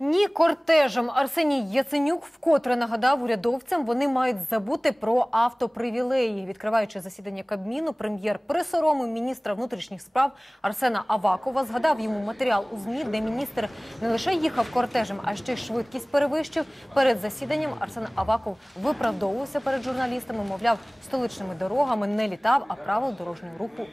Ні кортежем Арсеній Яценюк вкотре нагадав урядовцям, вони мають забути про автопривілеї. Відкриваючи засідання Кабміну, прем'єр присоромив міністра внутрішніх справ Арсена Авакова. Згадав йому матеріал у ЗМІ, де міністр не лише їхав кортежем, а ще й швидкість перевищив. Перед засіданням Арсен Аваков виправдовувався перед журналістами, мовляв, столичними дорогами не літав, а правил дорожнього руху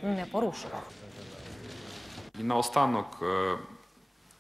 не порушував. І наостанок, е,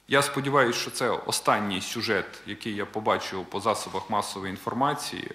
я сподіваюся, що це останній сюжет, який я побачив по засобах масової інформації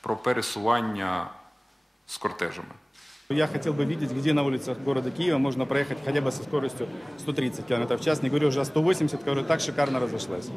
про пересування з кортежами. Я хотел бы видеть, где на улицах города Киева можно проехать хотя бы со скоростью 130 км в час, не говорю уже о 180, которая так шикарно разошлась.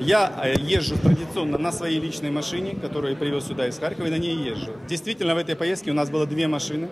Я э, езжу традиционно на своей личной машине, которую я привез сюда из Харькова, и на ней езжу. Действительно, в этой поездке у нас было две машины,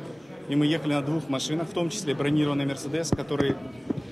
и мы ехали на двух машинах, в том числе бронированный «Мерседес», который э,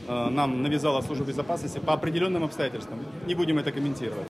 нам навязала служба безопасности по определенным обстоятельствам. Не будем это комментировать.